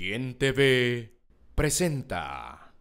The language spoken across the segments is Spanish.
Tien TV presenta.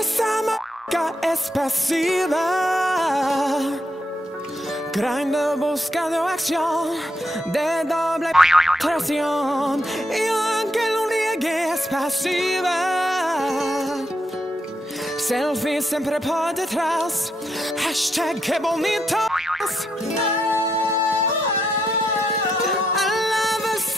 Esa marca es pasiva. Grande busca de acción, de doble penetración. Y aunque lo niegue, es pasiva. Selfie siempre por detrás. Hashtag que bonitos.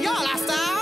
Mi español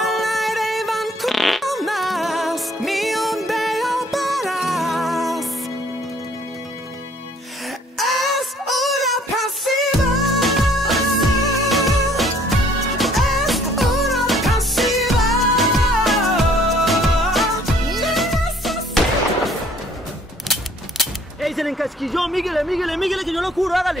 encasquilló! ¡Míguele, míguele, míguele, que yo lo curo! ¡Hágale!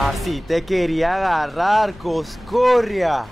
Así te quería agarrar, Coscorria.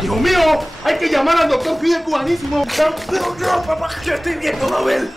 Dios mío, hay que llamar al doctor Fidel Cubanísimo. Pero yo, papá, yo estoy viendo, Gabel.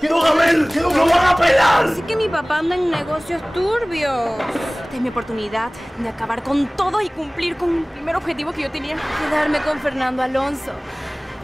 Quiero Gabel, quiero que lo van a pelar. Así que mi papá anda en negocios turbios. Esta es mi oportunidad de acabar con todo y cumplir con el primer objetivo que yo tenía. Quedarme con Fernando Alonso.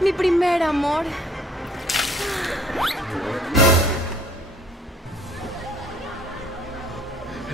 Mi primer amor.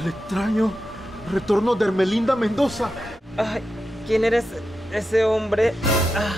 El extraño retorno de Hermelinda Mendoza. Ay, ¿quién eres ese hombre? Ah,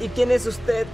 ¿Y quién es usted?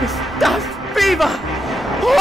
¡Estás viva!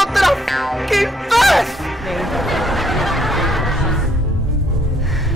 ¡Otra fucking vez!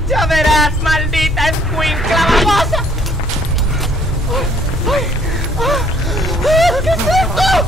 ¡Ya verás, maldita escuincla babosa! ¿Qué es esto?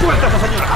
¡Suelta a esa señora!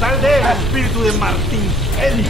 ¡Tal vez el espíritu de Martín Eli!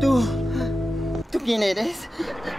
¿Tú? ¿Tú quién eres?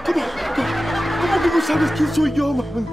¿Cómo, cómo, cómo que no sabes quién soy yo, man?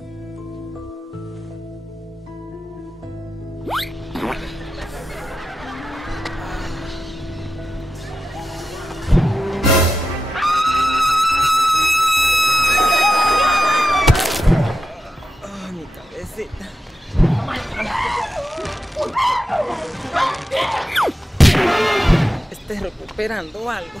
Estoy recuperando algo.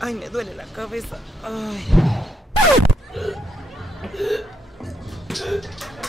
Ay, me duele la cabeza. Ay.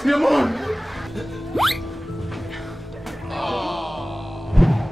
¡Mi amor!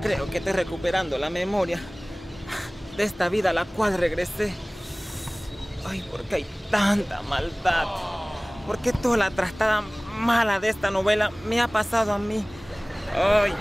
Creo que estoy recuperando la memoria de esta vida a la cual regresé. Ay, ¿por qué hay tanta maldad? ¿Por qué toda la trastada mala de esta novela me ha pasado a mí? Ay,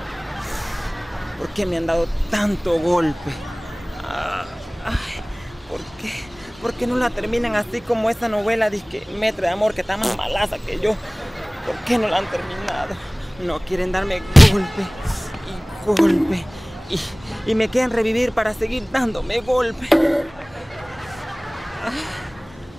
¿por qué me han dado tanto golpe? Ah, Ay, ¿por qué? ¿Por qué no la terminan así como esa novela de Metro de Amor que está más malaza que yo? ¿Por qué no la han terminado? No quieren darme golpe y golpe y, y me quieren revivir para seguir dándome golpe. Ah,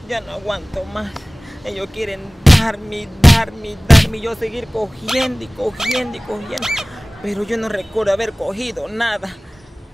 Ya no aguanto más. Ellos quieren darme, darme, darme yo seguir cogiendo y cogiendo y cogiendo. Pero yo no recuerdo haber cogido nada.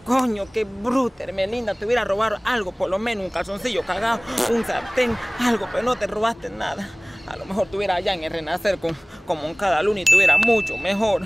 Coño, qué bruta, Hermelinda. Te hubiera robado algo, por lo menos un calzoncillo cagado, un sartén, algo, pero no te robaste nada. A lo mejor tuviera allá en el renacer como en cada luna y tuviera mucho mejor.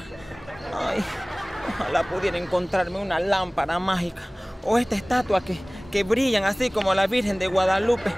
Ay, ojalá pudiera encontrarme una lámpara mágica o esta estatua que, que brillan así como la Virgen de Guadalupe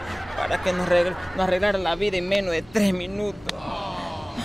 para que nos, regl- nos arreglara la vida en menos de tres minutos.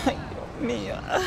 Ay, Dios mío. Ah.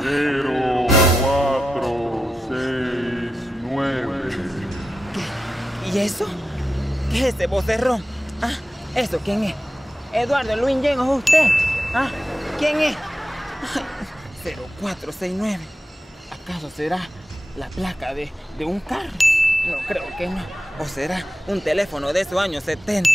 0, 4, 6, 9. ¿Y eso? ¿Qué es ese vocerrón? Ah, ¿eso quién es? Eduardo Luis Yen, ¿es usted? Ah, ¿quién es? Ay, 0469. ¿Acaso será la placa de, de un carro? No creo que no. ¿O será un teléfono de esos años 70?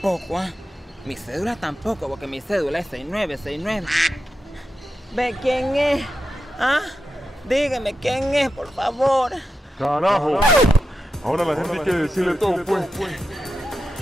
Tampoco, ¿ah? Mi cédula tampoco, porque mi cédula es 6969. ¿Ve quién es? ¿Ah? Dígame quién es, por favor. Carajo. Ahora la gente hay que decirle todo, pues.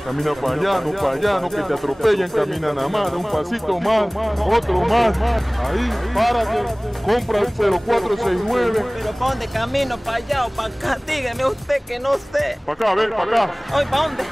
Camina para allá, no para allá, no que te atropellen, camina nada más, un pasito más, otro más. Ahí, párate, compra el 0469. Pero ¿para dónde camino? ¿Para allá o para acá? Dígame usted que no sé. Para acá, ven, para acá. Hoy, ¿para dónde?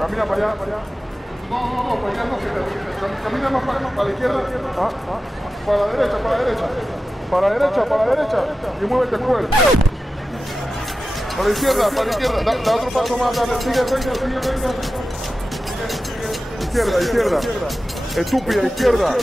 Camina para allá, para allá. No, no, no, para allá no, te- camina más para, para la izquierda. Ah, ah, para la derecha, para la derecha. Para la derecha, para la derecha. Y muévete fuerte. Para la izquierda, para la izquierda. Da, da otro paso más, dale. Sigue, sigue, sigue, sigue. Izquierda, izquierda. Estúpida, izquierda.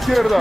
Izquierda.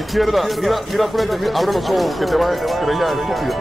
Izquierda. Mira, mira frente, mira, abre los ojos que te vas a estrellar, estúpida.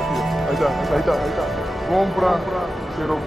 Ahí está, ahí está, ahí está. Compra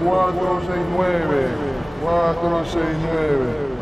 0469. 469.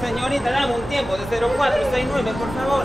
Señorita, dame un tiempo de 0469, por favor.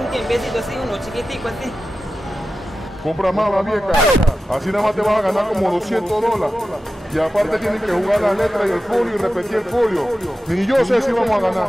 Un tiempecito así, uno chiquitico así. Compra más, la vieja. Así nada más te vas a ganar como 200 dólares. Y aparte tienen que jugar la letra y el folio y repetir el folio. Ni yo sé si vamos a ganar.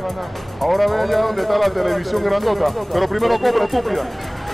Ahora ve allá donde está la televisión grandota. Pero primero compra, estúpida.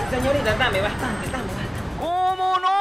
Señorita, dame bastante, dame bastante. ¿Cómo no?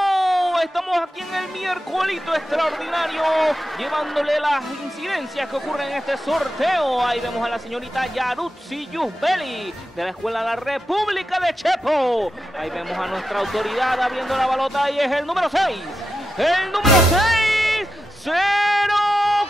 Estamos aquí en el miércolito extraordinario, llevándole las incidencias que ocurren en este sorteo. Ahí vemos a la señorita Yarutsi Yusbeli, de la Escuela de la República de Chepo. Ahí vemos a nuestra autoridad abriendo la balota y es el número 6. El número 6,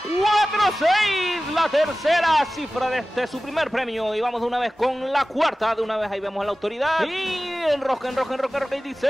046, la tercera cifra de este su primer premio. Y vamos de una vez con la cuarta, de una vez ahí vemos a la autoridad. Y enrosca, enrosca, enrosca, enrosca y dice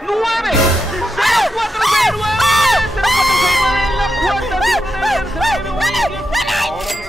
9, 0469, 0469 en la cuarta cifra del tercer premio.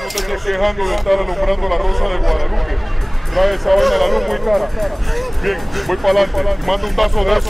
No te estés quejando de estar alumbrando la rosa de Guadalupe. Trae esa vaina la luz muy cara. Bien, voy para adelante. Manda un tazo de eso.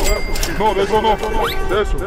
No, de eso no. De eso. Sí,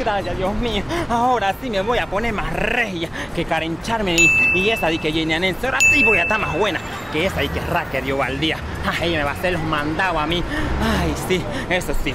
ay, gracias, Dios mío. Ahora sí me voy a poner más regia que Karen Charmen y, esa de que Jenny Anense. Ahora sí voy a estar más buena que esa y que Raquel dio al día. Ay, ella me va a hacer los mandados a mí. Ay, sí, eso sí.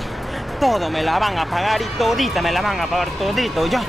Todo me la van a pagar y todita me la van a pagar todito yo.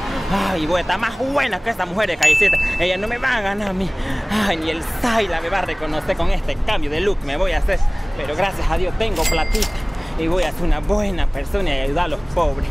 Ay, voy a estar más buena que esa mujer de callecita. Ella no me va a ganar a mí. Ay, ni el Zaila me va a reconocer con este cambio de look me voy a hacer. Pero gracias a Dios tengo platita y voy a ser una buena persona y ayudar a los pobres.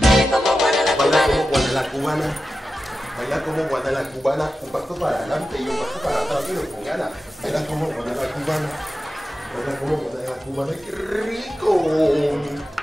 Baila como guana la cubana. Baila como guana la cubana. Un paso para adelante y un paso para atrás, pero con ganas. Baila como guana la cubana. Baila como guana la cubana. ¡Qué rico!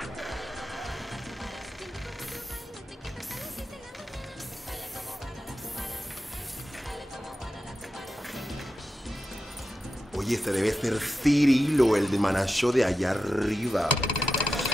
Oye, ese debe ser Cirilo, el de Manasho de allá arriba.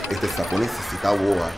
Este sapo necesita boa.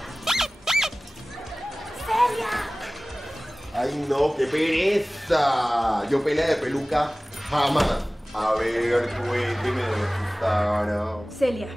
¡Ay, no! ¡Qué pereza! Yo pelea de peluca jamás. A ver, cuénteme de Sara. Celia,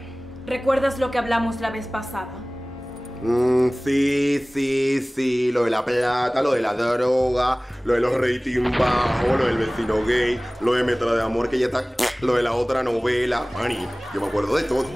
¿recuerdas lo que hablamos la vez pasada? Mm, sí, sí, sí. Lo de la plata, lo de la droga, lo de los rating bajos, lo del vecino gay, lo de Metra de Amor que ya está, lo de la otra novela. Mani, yo me acuerdo de todo.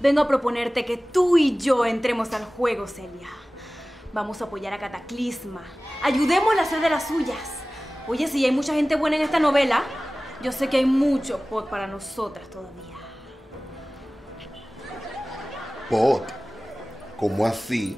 Vengo a proponerte que tú y yo entremos al juego, Celia. Vamos a apoyar a Cataclisma. Ayudémosla a hacer de las suyas. Oye, si hay mucha gente buena en esta novela, yo sé que hay mucho pot para nosotras todavía. Pot. ¿Cómo así?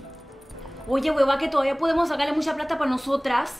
Oye, hueva, que todavía podemos sacarle mucha plata para nosotras.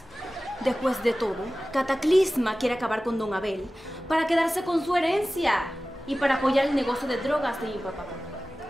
Después de todo, Cataclisma quiere acabar con Don Abel para quedarse con su herencia y para apoyar el negocio de drogas de mi papá.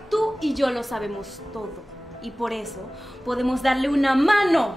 Tú y yo lo sabemos todo y por eso podemos darle una mano.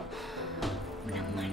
Una mano.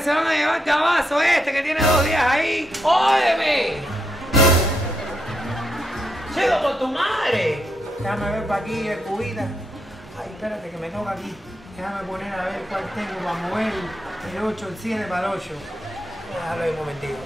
Que se van a llevar cabazo este que tiene dos días ahí? ¡Óyeme! ¡Chido con tu madre! Déjame ver para aquí el cubita. Ay, espérate que me toca aquí. Déjame poner a ver cuál tengo para mover el 8, el 7 para el 8. Déjalo ahí un momentito.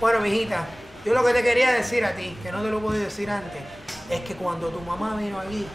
Bueno, mijita, yo lo que te quería decir a ti, que no te lo pude decir antes, es que cuando tu mamá vino aquí,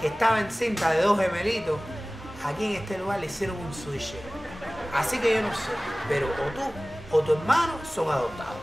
que estaba encinta de dos gemelitos, aquí en este lugar le hicieron un switch. Así que yo no sé, pero o tú o tu hermano son adoptados.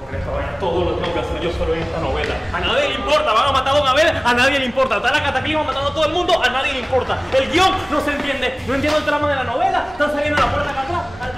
Porque esta vaina todo lo tengo que hacer yo solo en esta novela. A nadie le importa, van a matar a Don Abel, a nadie le importa. Está la cataclisma matando a todo el mundo, a nadie le importa. El guion no se entiende, no entiendo el trama de la novela. Están saliendo a la puerta acá atrás. a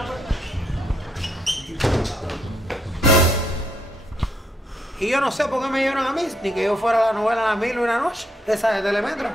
Y yo no sé por qué me dieron a mí, ni que yo fuera a la novela Las Mil y una Noche, esa de Telemetro.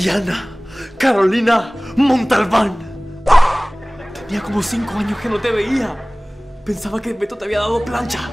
Diana, Carolina Montalbán. Tenía como cinco años que no te veía. Pensaba que Beto te había dado plancha.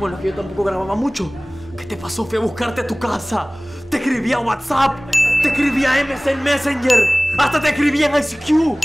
Bueno, que yo tampoco grababa mucho. ¿Qué te pasó? Fui a buscarte a tu casa. Te escribía a WhatsApp. Te escribía a MSN Messenger. Hasta te escribía en ICQ.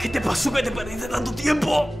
¿Qué te pasó que te perdiste tanto tiempo?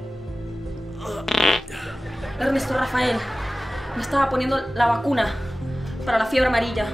Ernesto Rafael, me estaba poniendo la vacuna para la fiebre amarilla.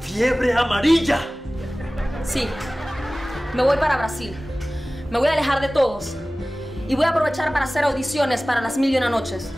¡Fiebre amarilla! Sí, me voy para Brasil. Me voy a alejar de todos. Y voy a aprovechar para hacer audiciones para las mil y una noches.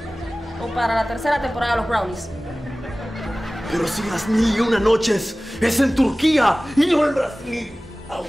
O para la tercera temporada de los Brownies. Pero si las mil y una noches es en Turquía y no en Brasil. Au.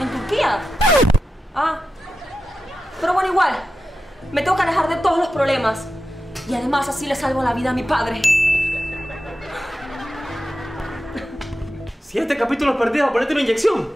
¿En Turquía? Ah. Pero bueno, igual. Me tengo que alejar de todos los problemas. Y además así le salvo la vida a mi padre. Siete capítulos perdidos, ponerte una inyección.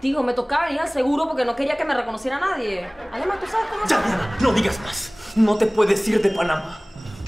Digo, me tocaba venir al seguro porque no quería que me reconociera nadie. Además, tú sabes cómo... Ya, Diana, no digas más. No te puedes ir de Panamá.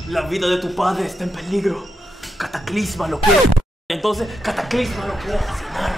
La vida de tu padre está en peligro. Cataclisma lo quiere. Entonces, Cataclisma lo quiere asesinar.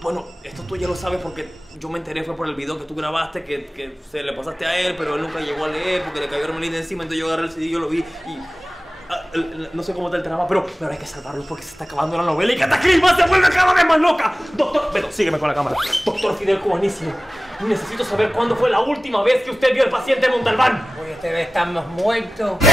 Bueno, esto tú ya lo sabes porque yo me enteré fue por el video que tú grabaste que, que se le pasaste a él, pero él nunca llegó a leer porque le cayó Hermelina encima, entonces yo agarré el CD y yo lo vi y... ah, el- el- no sé cómo está el trama, pero, pero hay que salvarlo porque se está acabando la novela y Cataclisma se vuelve cada vez más loca. Doctor, Beto, sígueme con la cámara. Doctor Fidel Cubanísimo, necesito saber cuándo fue la última vez que usted vio al paciente Montalbán. Oye, este debe estar más muerto. ¿Qué?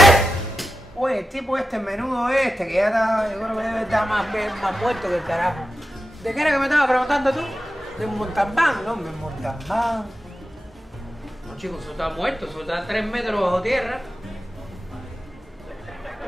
Oye, el tipo este, menudo este, que ya está, yo creo que debe estar más, más muerto que el carajo. ¿De qué era que me estabas preguntando tú? De Montalbán, no, hombre, Montalbán. No, chicos, eso está muerto, eso está a tres metros bajo tierra.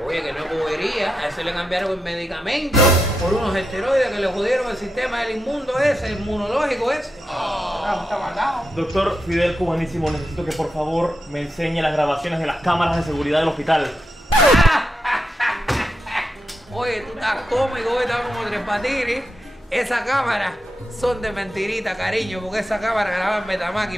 Oye, que no es bobería, a ese le cambiaron el medicamento por unos esteroides que le jodieron el sistema del inmundo ese, el inmunológico ese. Está matado. Doctor Fidel Cubanísimo, necesito que por favor me enseñe las grabaciones de las cámaras de seguridad del hospital. Oye, tú estás cómico, hoy estás como tres patines. Esas cámaras son de mentirita, cariño, porque esa cámara grababa en Betamax y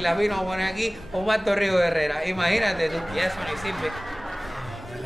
las vino a poner aquí Omar Torrijos Herrera. Imagínate tú, y eso ni sirve.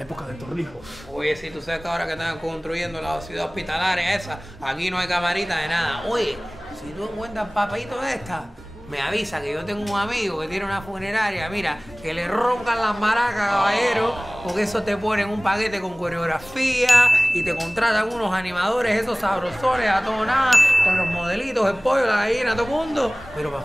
Época de Torrijos. Oye, si tú sabes que ahora que están construyendo la ciudad hospitalaria esa, aquí no hay camarita de nada. Oye, si tú encuentras papitos de estas, me avisa que yo tengo un amigo que tiene una funeraria, mira, que le roncan las maracas, caballero, porque eso te ponen un paquete con coreografía y te contratan unos animadores, esos sabrosones a todo nada, con los modelitos, el pollo, la gallina, todo mundo. Pero para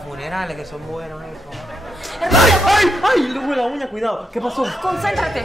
funerales que son buenos eso. ¡Ay, ay, ay! Le duele la uña, cuidado. ¿Qué pasó? Concéntrate.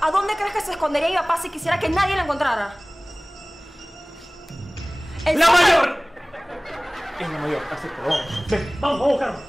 ¿A dónde crees que se escondería mi papá si quisiera que nadie la encontrara? El ¡La sótano. mayor! Es la mayor, así que vamos. Ven, vamos, vamos, Carlos.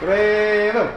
Fredo.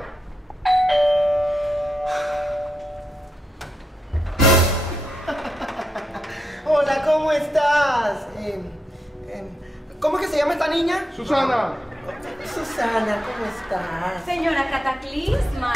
Señora Cataclisma,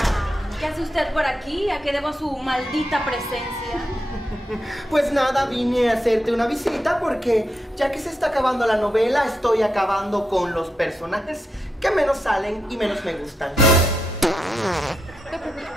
¿qué hace usted por aquí? ¿A qué debo su maldita presencia? Pues nada, vine a hacerte una visita porque ya que se está acabando la novela, estoy acabando con los personajes que menos salen y menos me gustan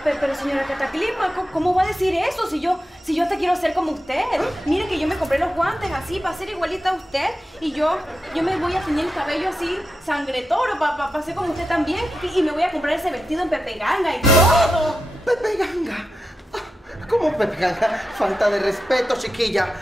pero, señora Cataclisma, ¿cómo va a decir eso si yo, si yo te quiero hacer como usted? Mire que yo me compré los guantes así, para ser igualita a usted y yo, yo me voy a teñir el cabello así, sangre toro, para pa, ser como usted también y, me voy a comprar ese vestido en Pepe Ganga y todo. Pepe Ganga. Ah, ¿Cómo Pepe Ganga? Falta de respeto, chiquilla.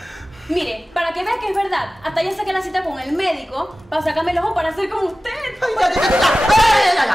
Mire, para que veas que es verdad, hasta ya saqué la cita con el médico para sacarme el ojo para ser como usted. Ay, ya, ya, ya,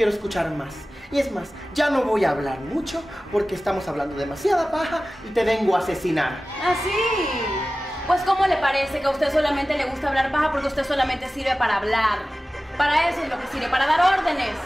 quiero escuchar más. Y es más, ya no voy a hablar mucho porque estamos hablando demasiada paja y te vengo a asesinar. Así. Pues ¿cómo le parece que a usted solamente le gusta hablar baja porque usted solamente sirve para hablar? Para eso es lo que sirve, para dar órdenes.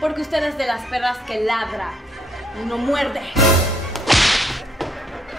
Porque usted es de las perras que ladra y no muerde.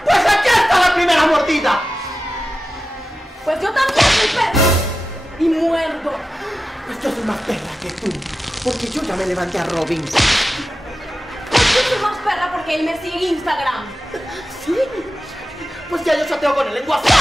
¡Pues aquí está la primera mordida! Pues yo también soy perra y muerdo. Pues yo soy más perra que tú, porque yo ya me levanté a Robin. Pues yo soy más perra porque él me sigue en Instagram. ¿Sí? Pues ya yo chateo con él en WhatsApp.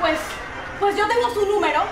Pues, pues yo tengo su número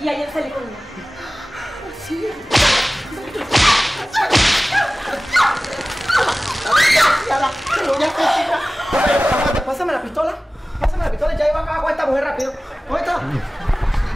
y ayer salí con él. ¿Sí? A Pásame la pistola. Pásame la pistola. Ya iba acá con esta mujer rápido. ¿Dónde está?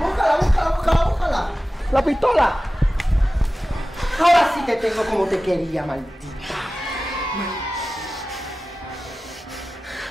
Búscala, búscala, búscala, búscala. La pistola. Ahora sí te tengo como te quería, maldita.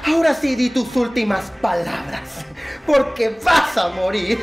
Ahora sí di tus últimas palabras. Porque vas a morir.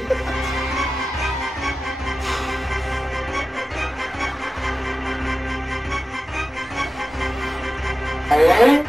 ¡Pero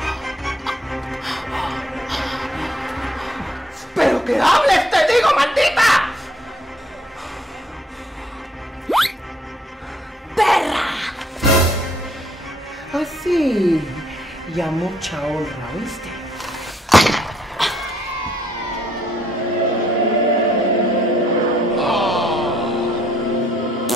Jornal